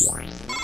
Wow.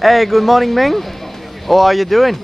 Hey, good morning, Meng. How are you doing?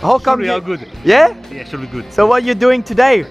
How come you- all good. Yeah? Yeah, should be good. So what are you doing today?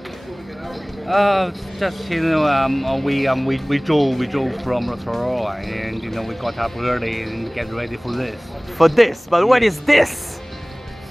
Uh, just you know, um, uh, we um, we we drove we drove from Rotorua and you know we got up early and get ready for this For this, but what is this?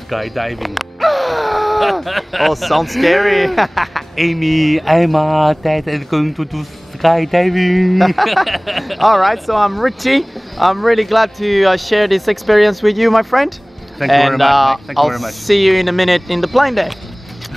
skydiving. Oh, sounds scary. Amy, Emma, Dad is going to do skydiving. All right, so I'm Richie. I'm really glad to uh, share this experience with you, my friend. Thank you and very much. uh. Thank you I'll very much. see you in a minute in the plane day.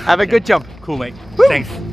Have a good jump. Cool, mate. Woo. Thanks.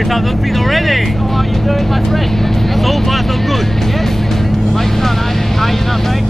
3,000 feet already! How are you doing, my friend? So far, so good. Yes? Like that, are you not, mate?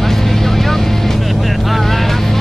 Nice to meet you, young. Alright. Uh,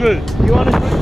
good. You want to switch?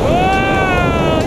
Oh,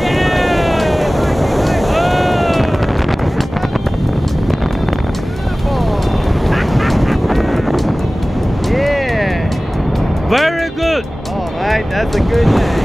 Very good! Alright, that's a good day.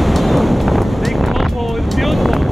Big combo is beautiful.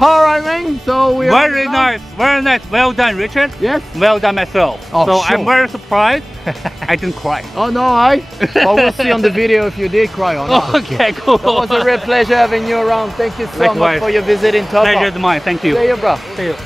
All right, man. So we are Very nice, very nice. Well done, Richard. Yes. Well done myself. Oh, so sure. I'm very surprised. I didn't cry. Oh no, I. But we'll see on the video if you did cry or not. Okay, cool. It was a real pleasure having you around. Thank you so much for your visit in Taupo. Pleasure is mine. Thank you. See you, bro. See you.